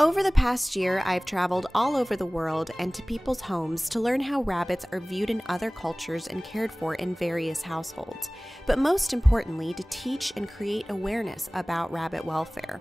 Over the past year, I've traveled all over the world and to people's homes to learn how rabbits are viewed in other cultures and cared for in various households, but most importantly, to teach and create awareness about rabbit welfare.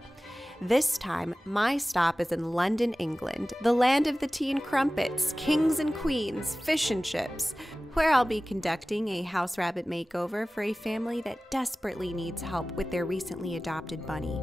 This time, my stop is in London, England, the land of the tea and crumpets, kings and queens, fish and chips, where I'll be conducting a house rabbit makeover for a family that desperately needs help with their recently adopted bunny.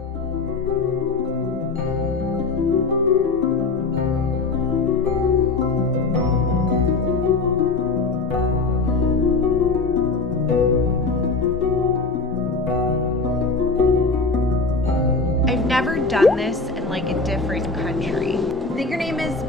Never done this in like a different country. I think her name is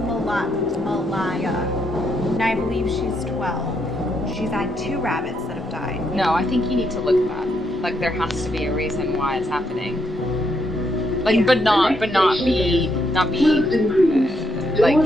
Mala- Malaya, and I believe she's 12. She's had two rabbits that have died. No, I think you need to look at that. Like there has to be a reason why it's happening. Like, but not, but not be, not be uh, like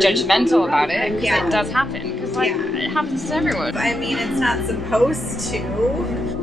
judgmental about it because Yeah. it does happen. Because like Yeah. it happens to everyone. I mean, it's not supposed to.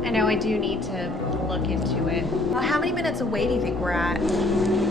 I know I do need to look into it. Well, how many minutes away do you think we're at?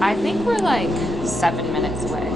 I think we're like seven minutes away.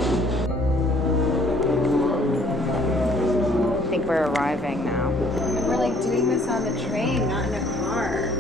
I think we're arriving now. We're like doing this on the train, not in a car.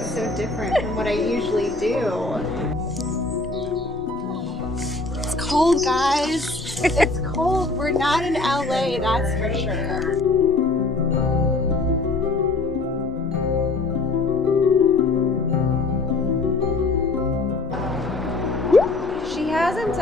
It's so different from what I usually do. It's cold, guys. it's cold. We're not in LA, that's for sure.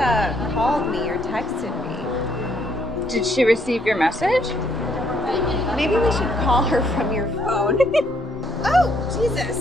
Called me or texted me. Did she receive your message? Maybe we should call her from your phone. oh, Jesus.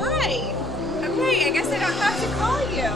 Hi. Okay, I guess I don't have to call you.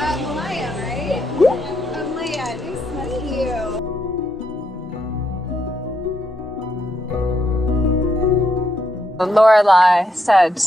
Uh, Malaya, right? Uh, Malaya, nice to meet you. Lorelei said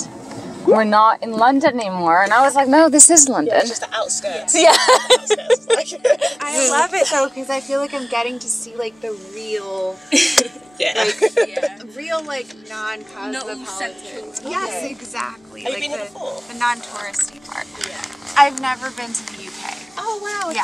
we're not in London anymore, and I was like, no, this is London. Just the outskirts. Yeah. Outskirts, I love it though because I feel like I'm getting to see like the real, yeah. like real like non-cosmopolitan. No central. Yes, exactly. Have you like been the, before? the non-touristy part. Yeah. I've never been to the UK. oh wow. Okay.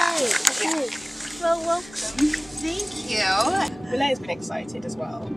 Yeah. Well, welcome. Thank you. Renee's been excited as well.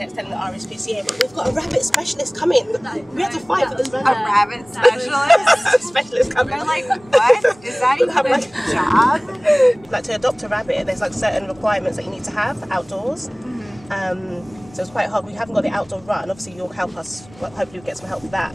She kept telling the RSPCA, but we've got a rabbit specialist coming. We have to fight for this A rabbit. rabbit specialist. specialist coming. They're like, what? Is that even I'm a like- job? like to adopt a rabbit, there's like certain requirements that you need to have outdoors. Mm-hmm. Um, so it's quite hard. We haven't got the outdoor run. Obviously, you'll help us. Well, hopefully, we'll get some help with that.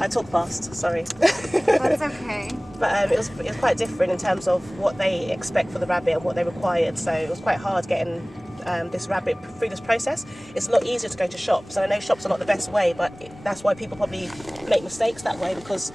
I talk fast. Sorry. That's okay. But um, it, was, it was quite different in terms of what they expect for the rabbit and what they required. So it was quite hard getting um, this rabbit through this process. It's a lot easier to go to shops. And I know shops are not the best way, but it, that's why people probably make mistakes that way because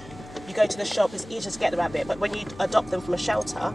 you go to the shop, it's easier to get the rabbit. But when you adopt them from a shelter,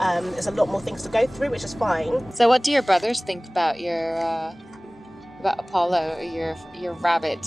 um, there's a lot more things to go through, which is fine. So, what do your brothers think about your uh, about Apollo, your your rabbit?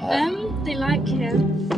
Um, they like him.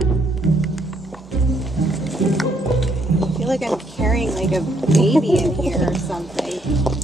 I feel like I'm carrying like a baby in here or something.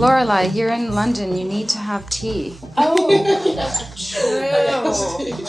Lorelei, you're in London. You need to have tea. Oh, true.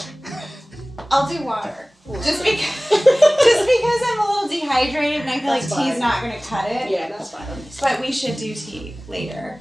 I'll do water. Just because, just because I'm a little dehydrated and I feel That's like tea's fine. not gonna cut it. Yeah, that's fine. But we should do tea later.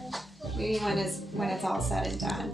Maybe when it's when it's all said and done.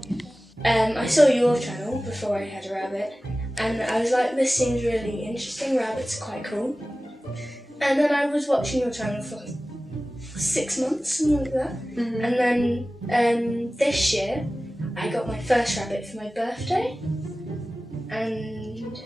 Um, I saw your channel before I had a rabbit, and I was like, this seems really interesting. Rabbits are quite cool. And then I was watching your channel for like six months, something like that. And then um, this year, I got my first rabbit for my birthday, and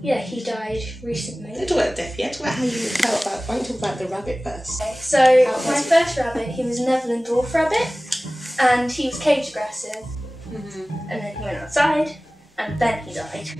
yeah, he died recently. Don't talk about death yet. Talk about how you felt about. Why don't you talk about the rabbit first? So my first rabbit, he was a Netherland dwarf rabbit, and he was cage aggressive. And then he went outside, and then he died.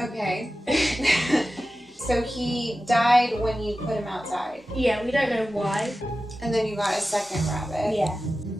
Okay. so he died when you put him outside, Yeah, we don't know why. and then you got a second rabbit. Yeah.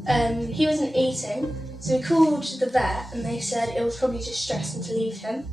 Um, he wasn't eating, so we called the vet, and they said it was probably just stressing to leave him.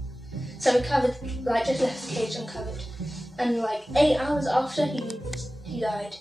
So we covered, like, just left the cage uncovered, and like eight hours after he he died.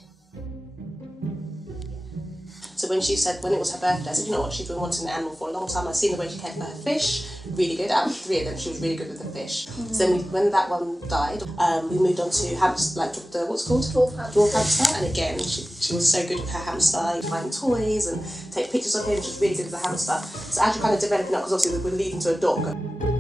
So when she said when it was her birthday, I said, you know what, she's been wanting an animal for a long time. I've seen the way she cared for her fish, really good. Out of three of them, she was really good with the fish. So then we, when that one died, um, we moved on to hamster, like the what's called Dwarf hamster. dwarf hamster. And again, she, she was so good with her hamster, find toys and take pictures of him. She was really good with the hamster. So as you're kind of developing up, because obviously we're leading to a dog.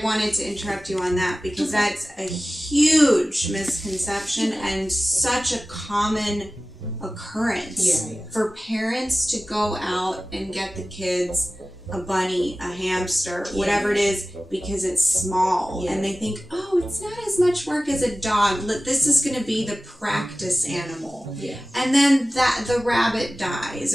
I wanted to interrupt you on that because that's a huge misconception and such a common occurrence Yeah, yeah. for parents to go out and get the kids a bunny, a hamster, whatever it is, because it's small. Yeah. And they think, oh, it's not as much work as a dog. This is going to be the practice animal. Yeah. And then that the rabbit dies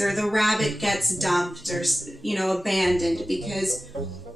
or the rabbit gets dumped or you know abandoned because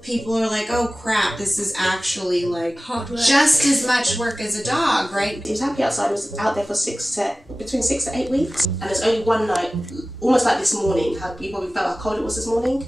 people are like, "Oh crap, this is actually like Hard work. just as much work as a dog, right?" He was happy outside. He was out there for six to between six to eight weeks. And there's only one night, almost like this morning. How you probably felt how cold it was this morning.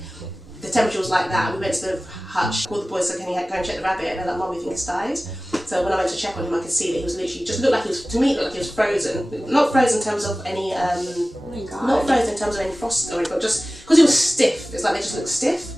The temperature was like that. We went to the hutch, called the boys, said, "Can you go and check the rabbit?" And they're like, "Mum, we think it's died." So when I went to check on him, I could see that he was literally just looked like he was. To me, it looked like he was frozen. Not frozen in terms of any. Um, Oh my god. not frozen in terms of any frost or anything, but just because he was stiff. It's like they just look stiff.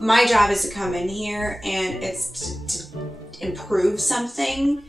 My job is to come in here and it's to, to improve something,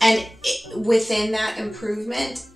and it, within that improvement,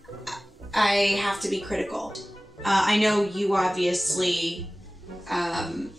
I have to be critical. Uh, I know you obviously um,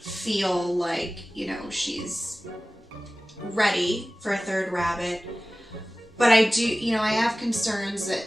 feel like you know she's ready for a third rabbit, but I do, you know, I have concerns that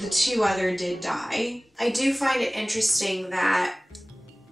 the two other did die. I do find it interesting that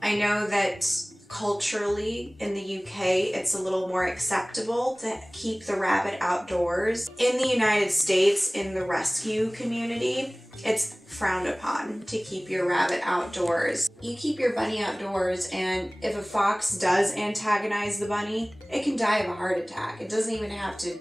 I know that culturally in the UK it's a little more acceptable to keep the rabbit outdoors. In the United States, in the rescue community, it's frowned upon to keep your rabbit outdoors. You keep your bunny outdoors, and if a fox does antagonize the bunny, it can die of a heart attack. It doesn't even have to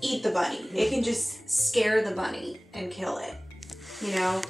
eat the bunny, it can just scare the bunny and kill it, you know?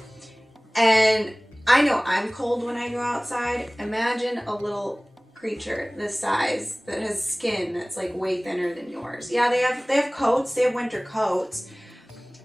And I know I'm cold when I go outside. Imagine a little creature this size that has skin that's like way thinner than yours. Yeah, they have they have coats, they have winter coats.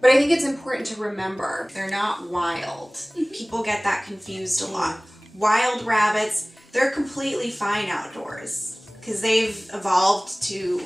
But I think it's important to remember they're not wild. People get that confused a mm. lot. Wild rabbits, they're completely fine outdoors because they've evolved to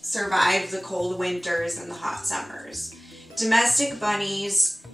survive the cold winters and the hot summers. Domestic bunnies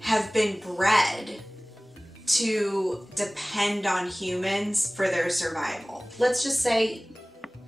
have been bred to depend on humans for their survival. Let's just say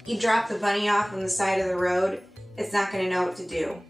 you drop the bunny off on the side of the road, it's not going to know what to do.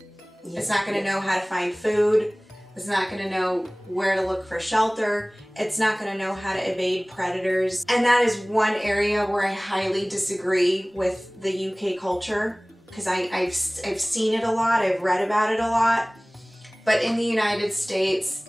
It's not going to know how to find food. It's not going to know where to look for shelter. It's not going to know how to evade predators. And that is one area where I highly disagree with the UK culture because I've, I've seen it a lot, I've read about it a lot. But in the United States,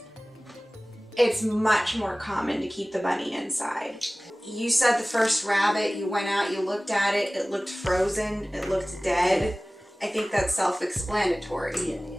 it's much more common to keep the bunny inside. You said the first rabbit, you went out, you looked at it, it looked frozen, it looked dead. I think that's self explanatory, Yeah, yeah.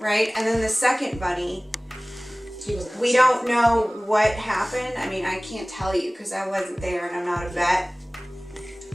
right? And then the second bunny, we don't know what happened. I mean, I can't tell you because I wasn't there and I'm not a vet.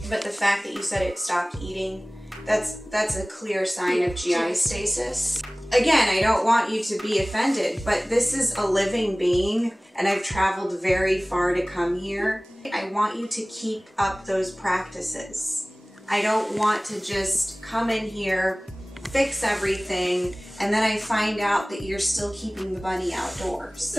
But the fact that you said it stopped eating, that's that's a clear sign of GI stasis. Again, I don't want you to be offended, but this is a living being and I've traveled very far to come here. I want you to keep up those practices. I don't want to just come in here, fix everything, and then I find out that you're still keeping the bunny outdoors.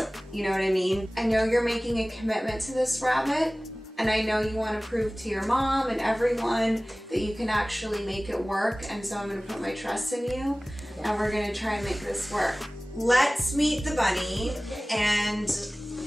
You know what I mean? I know you're making a commitment to this rabbit, and I know you want to prove to your mom and everyone that you can actually make it work, and so I'm going to put my trust in you, and we're going to try and make this work. Let's meet the bunny and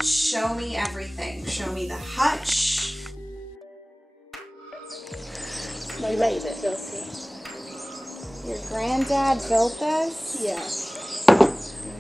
show me everything. Show me the hutch. No, he made it. Your granddad built this? Yeah.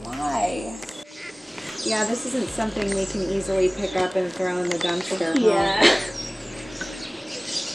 Why? Yeah, this isn't something we can easily pick up and throw in the dumpster. huh? Yeah.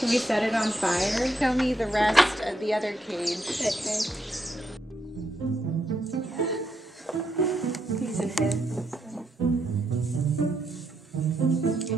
Can we set it on fire? Show me the rest of the other cage. Okay.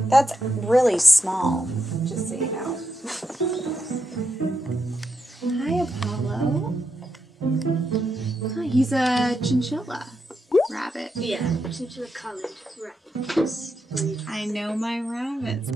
That's really small, just so you know. Hi, Apollo. Hi, you is a chinchilla rabbit. Yeah, chinchilla coloured rabbits. I know my rabbits.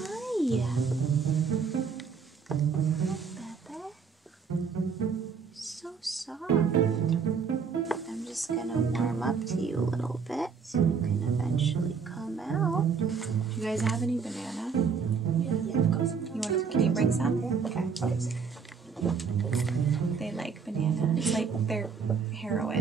Hi.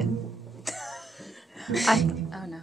I oh no.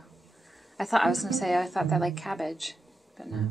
I thought I was gonna say I thought they're like cabbage, but no.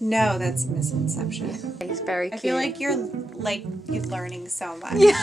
No, that's misconception. He's very cute. I feel like you're like you're learning so much. Yeah.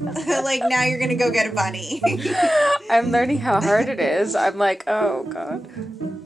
like now you're gonna go get a bunny. I'm learning how hard it is. I'm like, oh god.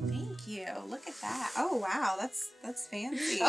Thank you. Look at that. Oh wow, that's that's fancy.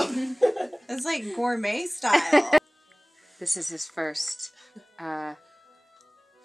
that's like gourmet style. This is his first uh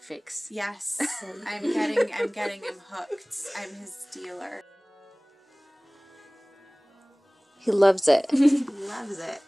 fix. yes. I'm getting I'm getting him hooked. I'm his dealer. He loves it. He loves it.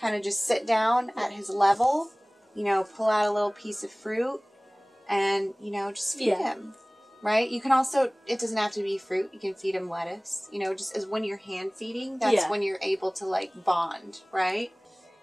Kind of just sit down at his level, you know, pull out a little piece of fruit and, you know, just feed Yeah. him. Right? You can also, it doesn't have to be fruit. You can feed him lettuce. You know, just as when you're hand feeding, that's Yeah. when you're able to like bond, right?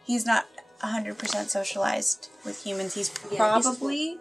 He's not 100% socialized with humans. He's Yeah, he's probably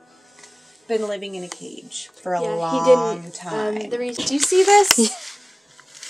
been living in a cage for a Yeah, long he didn't. time. Um, the reason Do you see this?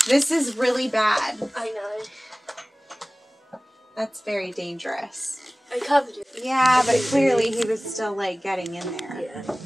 This is really bad. I know, That's very dangerous. I covered it. Yeah, but clearly he was still like getting in there. Yeah.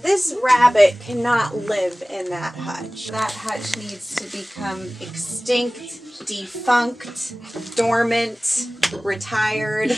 This rabbit cannot live in that hutch. That hutch needs to become extinct, defunct, dormant, retired.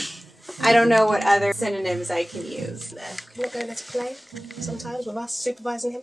I don't know what other synonyms I can use. Can I go it play sometimes with us supervising him?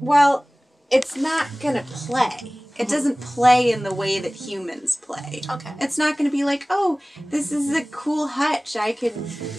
Well, it's not gonna play. It doesn't play in the way that humans play. Okay. It's not gonna be like, oh, this is a cool hutch. I could,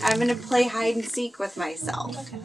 I'm gonna play hide and seek with myself. Okay.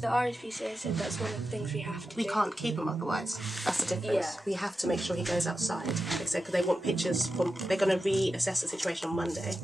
The RSPCA said that's one of the things we have to We do. can't keep him otherwise. That's the difference. Yeah. We have to make sure he goes outside. Like said, because they want pictures from. They're going to reassess the situation on Monday.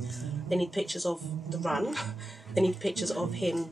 They need pictures of the run. They need pictures of him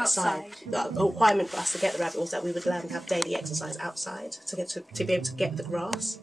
outside. Outside. The requirement for us to get the rabbit was that we would let him have daily exercise outside to get to, to be able to get the grass.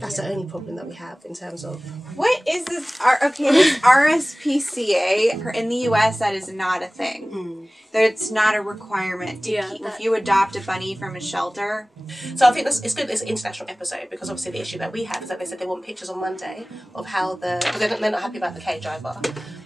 That's the only problem that we have in terms of. What is this? R- okay, this RSPCA in the U.S. that is not a thing. Hmm. That it's not a requirement to Yeah, keep. that- If you adopt a bunny from a shelter, So I think this, it's good. It's an international episode because obviously the issue that we had is that they said they want pictures on Monday of how the. But they're, not- they're not happy about the cage either.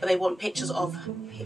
But they want pictures of,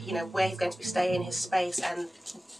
you know, where he's going to be staying, his space, and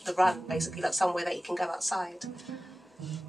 the run basically, like somewhere that he can go outside.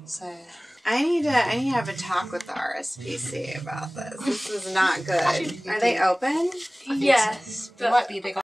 So I need to. I need to have a talk with the RSPCA about this. This is not good. Are they open? Yes, there but be big.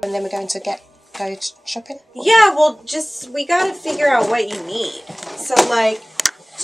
And then we're going to get go sh- shopping. Yeah. Well, just we got to figure out what you need. So like,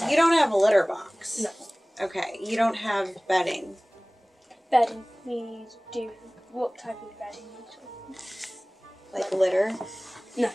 you don't have a litter box. No. Okay. You don't have bedding. bedding. We do what type of bedding? Like litter. No,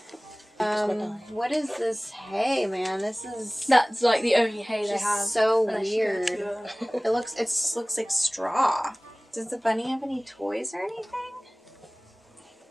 Um, what is this hay, man? This is that's like the only hay they have. so unless you go weird. It looks it looks like straw. Does the bunny have any toys or anything?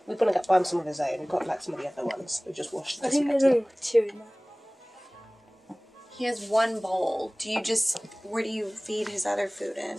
We're gonna get buy him some of his own. We've got like some of the other ones. We just washed. I think there's only two in there. He has one bowl. Do you just where do you feed his other food in?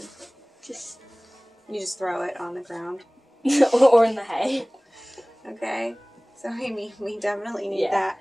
Just You just throw it on the ground. or, or in the hay. Okay. So I mean we definitely need Yeah. that.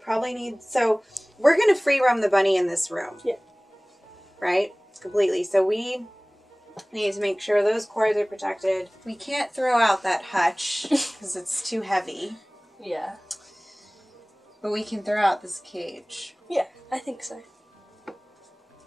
Probably need so we're gonna free roam the bunny in this room. Yeah. Right? Completely. So we need to make sure those cords are protected. We can't throw out that hutch because it's too heavy. Yeah. But we can throw out this cage. Yeah, I think so.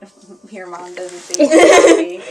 Your mom doesn't seem happy.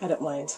I don't mind.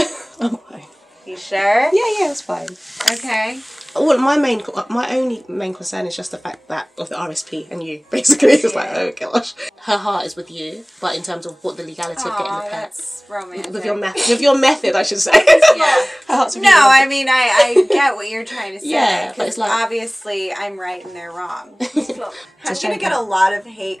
I'm fine. You sure? Yeah, yeah, it's fine. Okay. Well, my main, my only main concern is just the fact that of the RSP and you. Basically, it's like, oh gosh, her heart is with you, but in terms of what the legality of getting the pet, that's romantic. with your method, with your method, I should say. Yeah. her heart's with No. I mean I, I get what you're trying to say. Yeah, but 'cause it's like- obviously I'm right and they're wrong. I'm gonna trying to get a lot of hate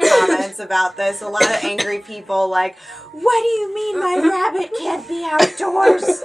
comments about this. A lot of angry people like, "What do you mean my rabbit can't be outdoors?"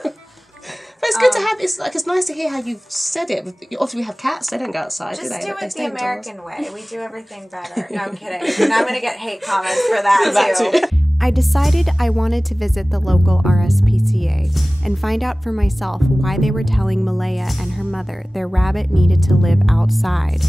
But it's good Um, to have. It's like it's nice to hear how you've said it. Obviously, we have cats; they don't go outside, do Just they? do it stay the indoors. American way. We do everything better. No, I'm kidding. And I'm gonna get hate comments for that, That too. too. I decided I wanted to visit the local RSPCA and find out for myself why they were telling Malaya and her mother their rabbit needed to live outside.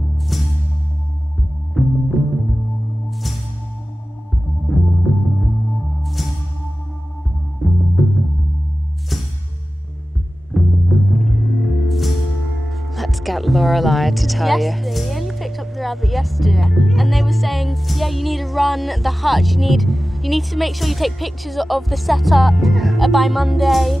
Lorelei to tell you. yesterday. We only picked up the rabbit yesterday, and they were saying, yeah, you need to run the hutch. You need you need to make sure you take pictures of the setup uh, by Monday,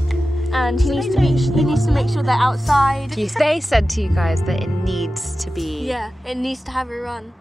and he needs to be he needs to make sure they're outside. They said to you guys that it needs to be. Yeah, it needs to have a run.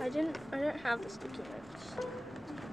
I didn't. I don't have the sticky notes.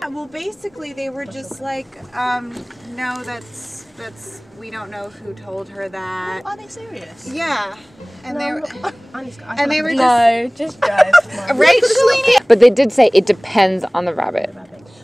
Well, basically, they were just like, um, no, that's that's we don't know who told her that. Are they serious? Yeah, and they were I need to- I and they were just No, just guys. right, Shalini. But they did say it depends on the rabbit.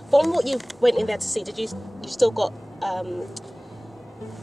From what you went in there to see, did you you still got um,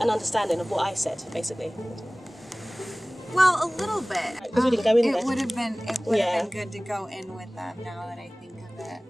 an understanding of what I said, basically? Well, a little bit. Because we didn't go in it there. would have been it would Yeah. have been good to go in with them. Now that I think of it,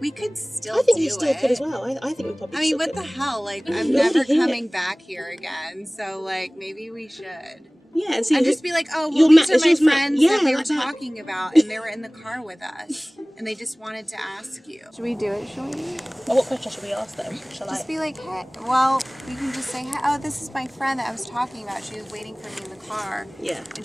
we could still. I think you still it. could as well. I, I think we probably. I mean, what could. the hell? Like, I'm never coming back here again. So, like, maybe we should. Yeah, and see. And just be like, oh, well, these ma- are my yours ma- friends yeah, that they were like that. talking about, and they were in the car with us, and they just wanted to ask you. Should we do it, shall we? Oh, what question should we ask them? Shall I? Just be like, hey, well, we can just say, hey, oh, this is my friend that I was talking about. She was waiting for me in the car. Yeah. And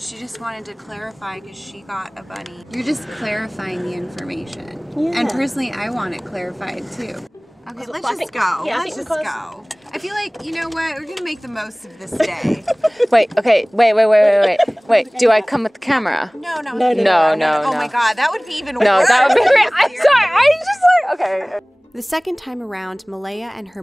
she just wanted to clarify because she got a bunny. You're just clarifying the information. Yeah. And personally, I want it clarified too. Okay, let's but I just think- go. yeah, let's just go. I feel like, you know what? We're going to make the most of this day. Wait, okay, wait, wait, wait, wait, wait. Wait, do I come with the camera? no, no, No, no, No, no, Oh my god, that would be even worse. No, that would be great. I'm sorry. I just like okay. The second time around, Malaya and her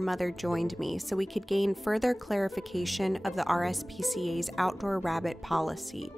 mother joined me so we could gain further clarification of the RSPCA's outdoor rabbit policy.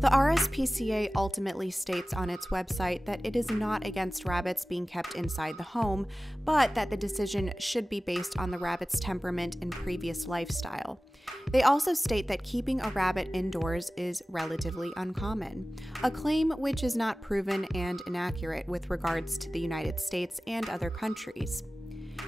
The RSPCA ultimately states on its website that it is not against rabbits being kept inside the home, but that the decision should be based on the rabbit's temperament and previous lifestyle. They also state that keeping a rabbit indoors is relatively uncommon, a claim which is not proven and inaccurate with regards to the United States and other countries.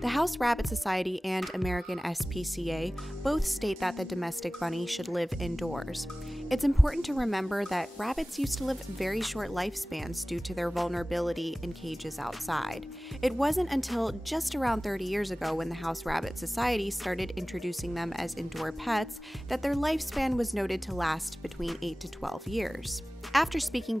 The House Rabbit Society and American SPCA both state that the domestic bunny should live indoors. It's important to remember that rabbits used to live very short lifespans due to their vulnerability in cages outside. It wasn't until just around 30 years ago when the House Rabbit Society started introducing them as indoor pets that their lifespan was noted to last between 8 to 12 years. After speaking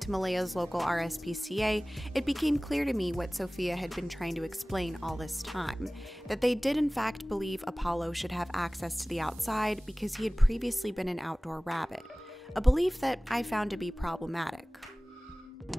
to Malaya's local RSPCA, it became clear to me what Sophia had been trying to explain all this time that they did, in fact, believe Apollo should have access to the outside because he had previously been an outdoor rabbit, a belief that I found to be problematic.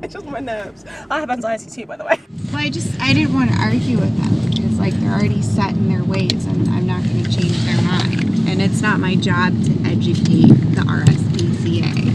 It's just my nerves. I have anxiety too, by the way. Well, I just I didn't want to argue with them because like they're already set in their ways, and I'm not going to change their mind. And it's not my job to educate the RSPCA.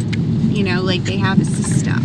You know, like they have a system,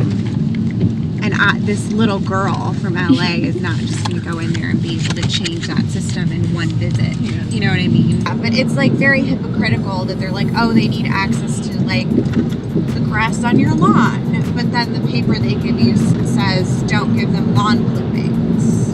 and I, this little girl from LA is not just going to go in there and be able to change that system in one visit. You know what I mean? But it's like very hypocritical that they're like, oh, they need access to like the grass on your lawn, but then the paper they give you says don't give them lawn clippings.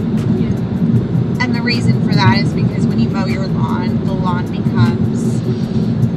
And the reason for that is because when you mow your lawn, the lawn becomes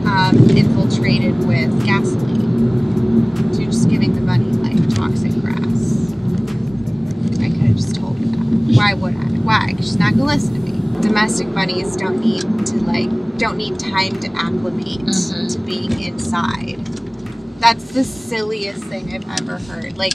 um, infiltrated with gasoline. You're just giving the bunny like toxic grass. I could have just told her that. Why would I? Why? 'Cause she's not gonna listen to me. Domestic bunnies don't need to like don't need time to acclimate to being inside. That's the silliest thing I've ever heard. Like,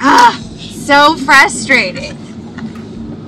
ah, so frustrating.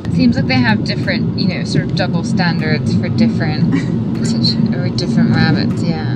It seems like they have different, you know, sort of double standards for different or different rabbits. Yeah.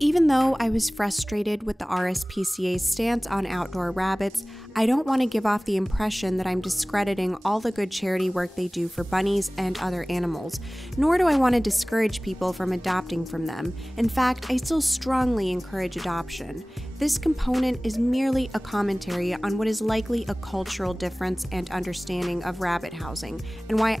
Even though I was frustrated with the RSPCA's stance on outdoor rabbits, I don't want to give off the impression that I'm discrediting all the good charity work they do for bunnies and other animals, nor do I want to discourage people from adopting from them. In fact, I still strongly encourage adoption. This component is merely a commentary on what is likely a cultural difference and understanding of rabbit housing, and why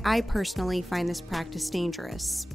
I personally find this practice dangerous.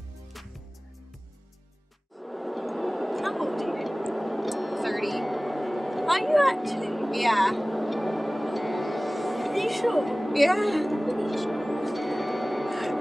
Actually? Yeah. Are you sure? Yeah.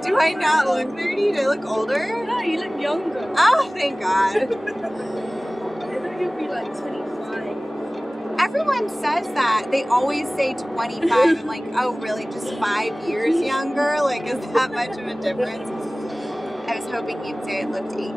Do I not look 30? Do I look older? No, you look younger. Oh, thank God. I thought you'd be like 25. Everyone says that. They always say 25. I'm like, oh, really? Just five years younger? Like, is that much of a difference? I was hoping you'd say it looked 18.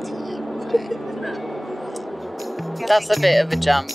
But That's a bit of a jump.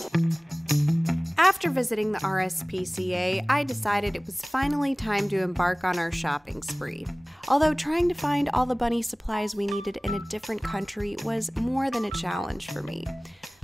After visiting the RSPCA, I decided it was finally time to embark on our shopping spree. Although trying to find all the bunny supplies we needed in a different country was more than a challenge for me.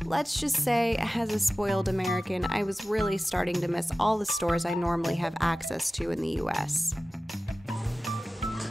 Let's just say, as a spoiled American, I was really starting to miss all the stores I normally have access to in the US.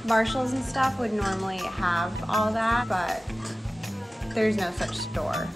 Marshalls and stuff would normally have all that, but there's no such store.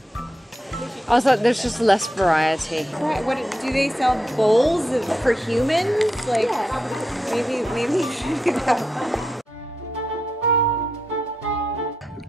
Also, there's just less variety. Right, what do they sell bowls for humans? Like maybe maybe you should do that.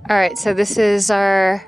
All right, so this is our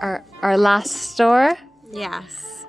our our last store. Yes.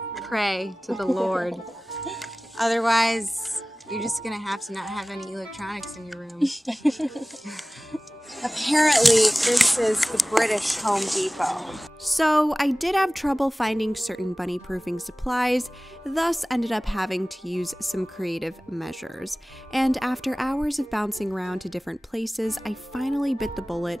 Pray to the Lord. Otherwise, you're just gonna have to not have any electronics in your room. Apparently, this is the British Home Depot. So, I did have trouble finding certain bunny proofing supplies, thus, ended up having to use some creative measures. And after hours of bouncing around to different places, I finally bit the bullet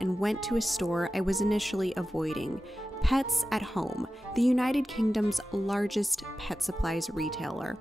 and went to a store I was initially avoiding Pets at Home, the United Kingdom's largest pet supplies retailer.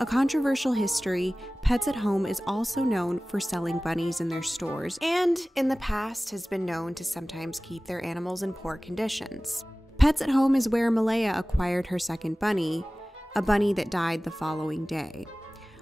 A controversial history, Pets at Home is also known for selling bunnies in their stores, and in the past has been known to sometimes keep their animals in poor conditions. Pets at Home is where Malaya acquired her second bunny, a bunny that died the following day.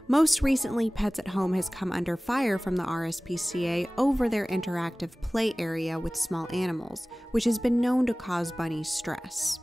Most recently, Pets at Home has come under fire from the RSPCA over their interactive play area with small animals, which has been known to cause bunnies stress.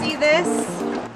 See this?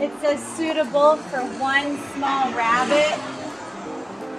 It says suitable for one small rabbit.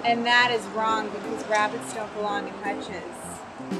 And that is wrong because rabbits don't belong in hutches.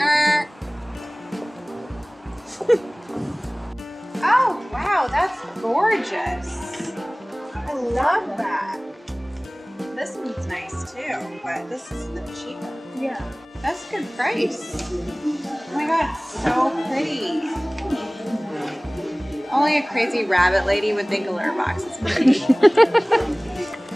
Er. oh, wow, that's gorgeous. I love that. This one's nice too, but this is the cheaper. Yeah. That's a good price. Oh my god, so pretty. Only a crazy rabbit lady would think a litter box is pretty.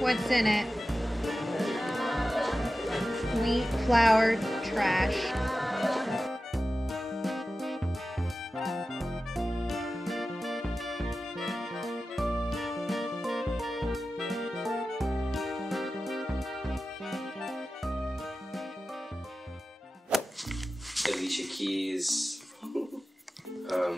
What's in it? Wheat, flour, trash.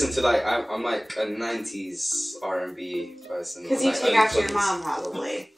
Listen to like I'm, I'm like a '90s R&B person. Because you like, take early after your mom, probably.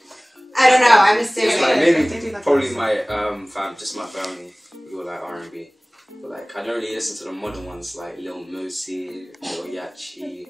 I don't know. I'm assuming. It's like They maybe do probably like my um fam, just my family who are like R&B. But like I don't really listen to the modern ones like Lil Mosey, Lil Yachty.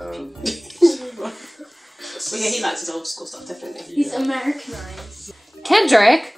Um, Well, yeah, he likes his old school stuff, definitely. He's Americanized. Kendrick.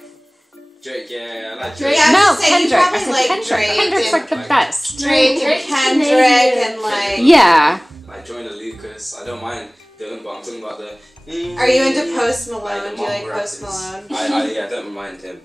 Drake, yeah, I like Drake. Drake. Yeah, I no, was gonna say, you Kendrick. I said like Kendrick. Drake Kendrick's like the best. Drake and Drake's Kendrick and like. Yeah. Like Joyner Lucas. I don't mind doing, but I'm talking about the. Mm, Are you into Post Malone? Like Do you like mumble Post. Malone? I, I, yeah, I don't mind him,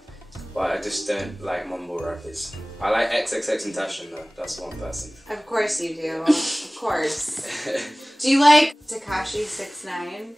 but I just don't like mumble rappers. I like XXXTentacion though. That's one person. Of course you do. Of course. Do you like Tekashi Six Nine?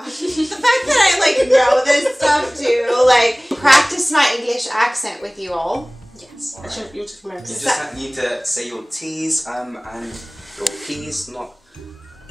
No. the fact that I like know this stuff too, like practice my English accent with you all. Yes. That's your, your from You just ha- need to say your T's um, and your P's, not.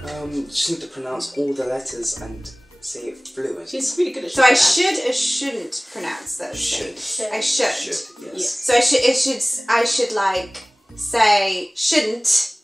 Um, you just need to pronounce all the letters and say it fluent. She's really good at So I that. should or shouldn't pronounce those Should. things? I should. Should, yes. So I should. It should. I should like say shouldn't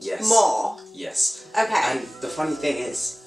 Yes. more. Yes. Okay. And the funny thing is,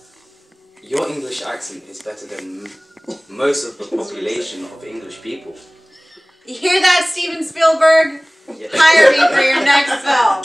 your English accent is better than most of the population of English people. You hear that, Steven Spielberg? Yeah. Hire me for your next film.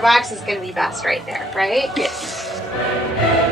think the litter box is gonna be best right there, right? Yes.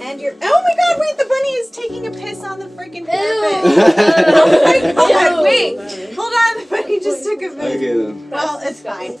And you're. Oh my God! Wait, the bunny is taking a piss on the freaking carpet. Oh my God! Wait, hold on. The bunny just took a piss. then. Well, it's fine.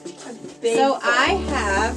So I have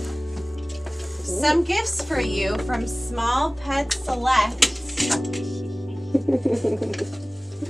some gifts for you from Small Pet Select,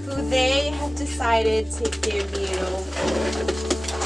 who they have decided to give you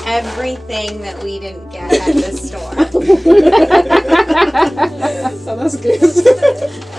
everything that we didn't get at the store. So oh, that's good.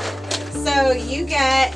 So you get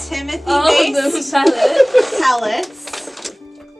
Timothy All of them based pellets. pellets,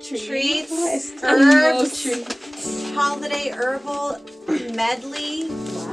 treats, And more herbs, treats. holiday herbal medley,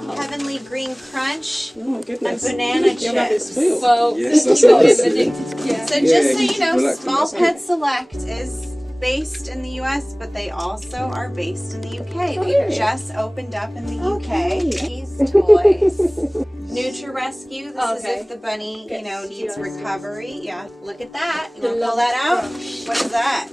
heavenly green crunch, Oh my and banana Your chips. Well, Yes, that's you got nice. him addicted, yeah. So Yeah, just so you you know, Small Pet Select is based in the US, but they also are based in the UK. We Okay. just opened up in the Okay. UK. These toys. Nutri Rescue. This is if the bunny, you know, needs GI. recovery. Yeah, look at that. You The want to pull that out? brush. What is that?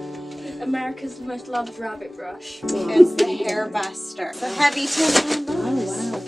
America's most loved rabbit brush. It's the Hairbuster. The heavy tin. Oh wow.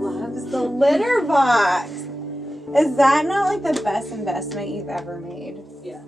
Loves the litter box. Is that not like the best investment you've ever made? Yeah.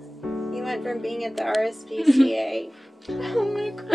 You went from being at the RSPCA. oh my god.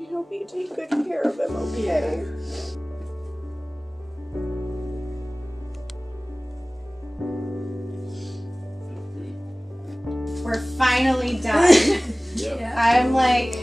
I hope you take good care of him, okay? We're finally done. I'm like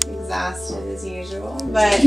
exhausted as usual, but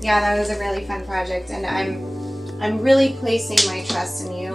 yeah, that was a really fun project, and I'm I'm really placing my trust in you,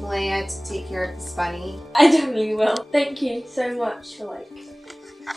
Malaya, to take care of this bunny. I definitely will. Thank you so much for like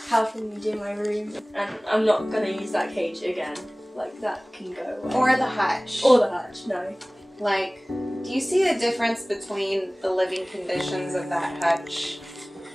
helping me do my room. And I'm not gonna use that cage again. Like that can go away. Or the hutch. or the hutch. No. like, do you see the difference between the living conditions of that hutch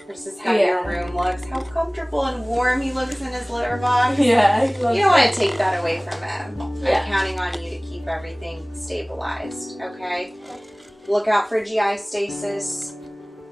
versus how your room looks? How comfortable and warm he looks in his litter box. Yeah. I You don't that. want to take that away from him. Yeah. I'm counting on you to keep everything stabilized, okay? Look out for GI stasis.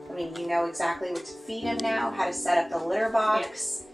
I mean, you know exactly what to feed him now, how to set up the litter box.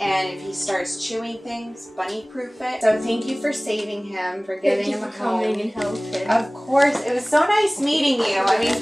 And if he starts chewing things, bunny proof it. So thank you for saving him, for Thank giving you him a home. and helping. Of course, it was so nice meeting you. I mean,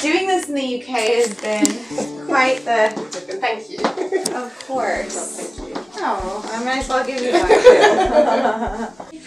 doing this in the UK has been quite the. Thank you. Of course. Thank you. Oh, I might as well give you one.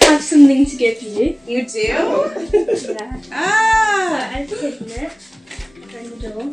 I have something to give you. you do? Yeah. Ah! I've hidden it behind the door.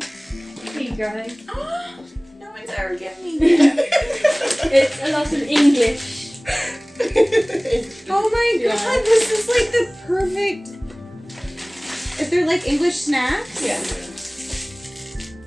Here you go. No one's ever given me that. It's a lot of English. Oh my god, this is like the perfect. If they're like English snacks? Yeah.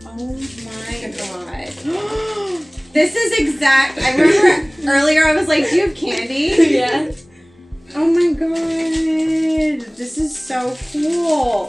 Oh my god. this is exact. I remember earlier I was like, Do you have candy? yeah. Oh my god. This is so cool.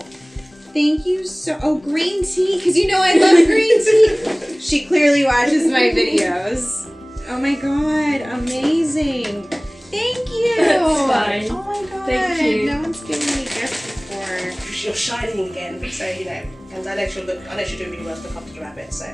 Thank you so. Oh, green tea. Because you know I love green tea. She clearly watches my videos. Oh my god. Amazing. Thank you. That's fine. Oh my god. Thank you. No one's given me gifts before. You're shining again, so you know. And I know she'll look. I know she'll do really well to look after the rabbit. So.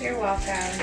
You're welcome.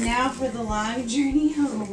Now for the long journey home.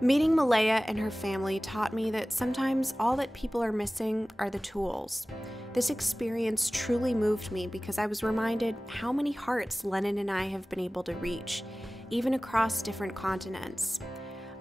Meeting Malaya and her family taught me that sometimes all that people are missing are the tools. This experience truly moved me because I was reminded how many hearts Lennon and I have been able to reach, even across different continents.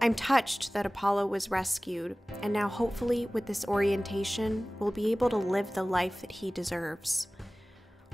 I'm touched that Apollo was rescued, and now hopefully, with this orientation, we'll be able to live the life that he deserves.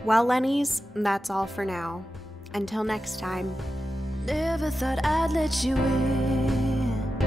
Well, Lennies, that's all for now. Until next time. Never thought I'd let you in.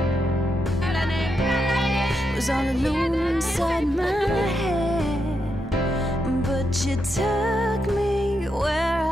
Was all alone inside my head. But you took me where I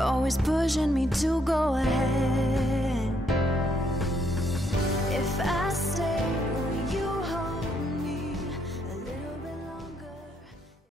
Always pushing me to go ahead.